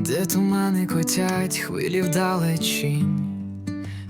де тумани котять хвилі вдалечінь,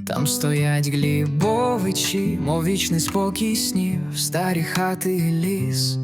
там стоять глібовичі, мов вічний спокій снів, старі хати і ліс,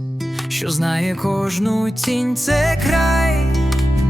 що знає кожну тінь, це край,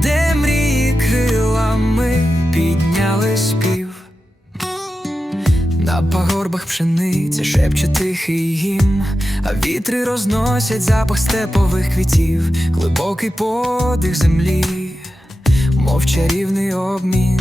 де мрії крилами підняли спів. На пагорбах пшениця шепче тихий гімн, а вітри розносять запах степових квітів, глибокий подих землі, чарівний обмін,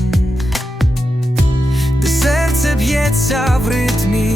де серце б'ється в ритмі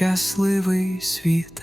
щасливий світ.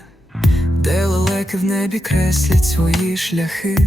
Де лелеки в небі креслять свої шляхи,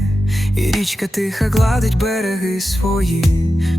і річка тиха гладить береги свої,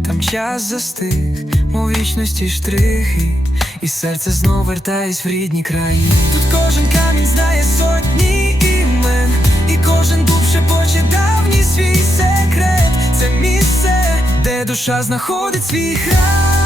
там час застиг, мов вічності штрихи, і серце знов вертається в рідні краї. Тут кожен камінь знає сотні імен, і кожен дуб шепоче давній свій секрет. Це місце, де душа знаходить свій храм.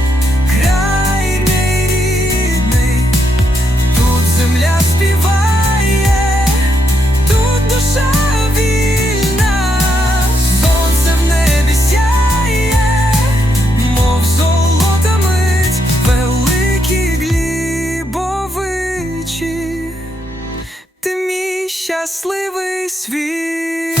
Світ.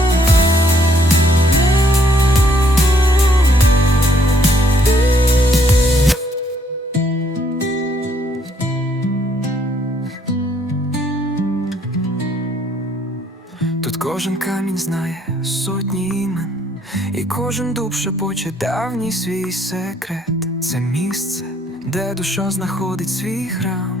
Тут кожен камінь знає сотні імен, і кожен дуб шепоче давній свій секрет. Це місце, де душа знаходить свій храм.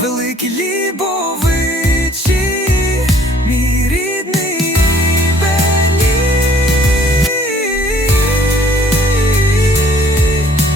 Великі лібовичі, мій рідний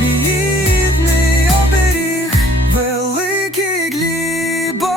мій рідний оберіг, великі глібовичі,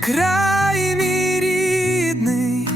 край мій рідний,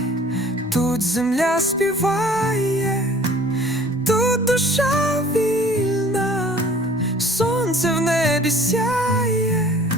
тут земля співає, тут душа небі сяє,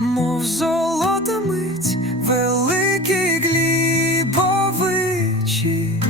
мов золото.